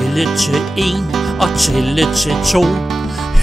Tælle til en og tælle til to.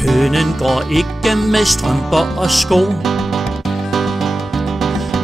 Hønen går ikke med strømper og sko.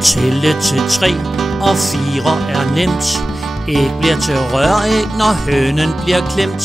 Tælle til tre og fire er nemt. Æg bliver til røræg, når hønen bliver klemt.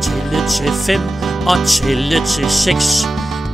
Tælle til fem og tælle til seks.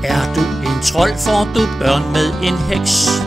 Er du en trold, får du børn med en heks.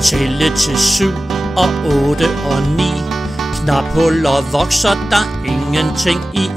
Tælle til syv og otte og ni. Knaphuller vokser der ingenting i.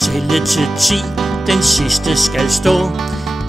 Tælle til ti, den sidste skal stå.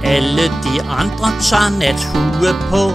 Alle de andre tager nathue på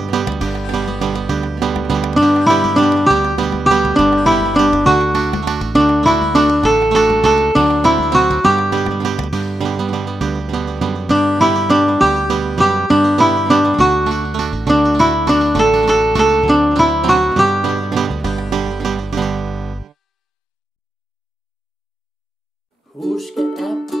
Huske app